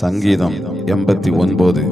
சங்கீதம் எண்பத்தி ஒன்பது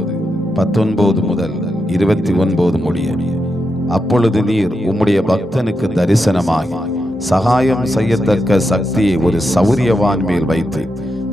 பத்தொன்பது முதல் இருபத்தி ஒன்பது முடிய அப்பொழுது நீர் உம்முடைய பக்தனுக்கு தரிசனமாகி சகாயம் செய்யத்தக்க சக்தியை ஒரு சௌரியவான் மேல் வைத்து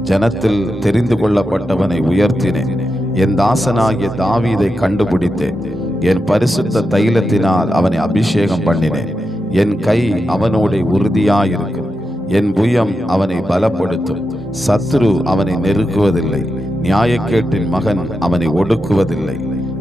ஜனத்தில் தெரிந்து கொள்ளப்பட்டவனை உயர்த்தினேன் என் தாசனாகிய தாவீதை கண்டுபிடித்தேன் என் பரிசுத்த தைலத்தினால் அவனை அபிஷேகம் பண்ணினேன் என் கை அவனோட உறுதியாயிருக்கும் என் புயம் அவனை பலப்படுத்தும் சத்ரு அவனை நெருக்குவதில்லை. நியாயக்கேட்டின் மகன் அவனை ஒடுக்குவதில்லை.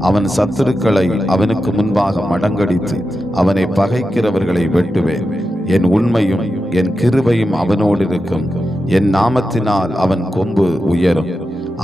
அவன் சத்துருக்களை அவனுக்கு முன்பாக மடங்கடித்து அவனை பகைக்கிறவர்களை வெட்டுவேன். என் உண்மையும் என் கிருபையும் அவனோடு இருக்கும் என் நாமத்தினால் அவன் கொம்பு உயரும்.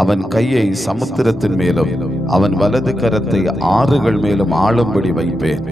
அவன் கையை சமுத்திரத்தின் மேலும் அவன் வலது கரத்தை ஆறுகள் மேலும் ஆளும்படி வைப்பேன்.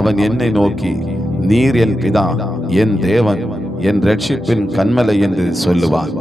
அவன் என்னை நோக்கி நீர் என் பிதா என் தேவன் என் ரட்சிப்பின் கண்மலை என்று சொல்லுவான்.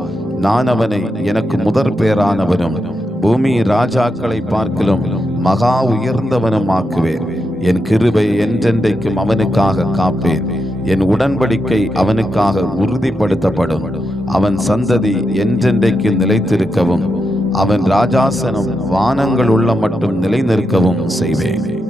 நான் அவனை எனக்கு முதற் பேரானவனும் பூமி ராஜாக்களை பார்க்கலும் மகா உயர்ந்தவனும் ஆக்குவேன். என் கிருபை என்றென்றைக்கும் அவனுக்காக காப்பேன். என் உடன்படிக்கை அவனுக்காக உறுதிப்படுத்தப்படும். அவன் சந்ததி என்றென்றைக்கு நிலைத்திருக்கவும் அவன் ராஜாசனம் வானங்கள் உள்ள மட்டும் நிலைநிற்கவும் செய்வேன்.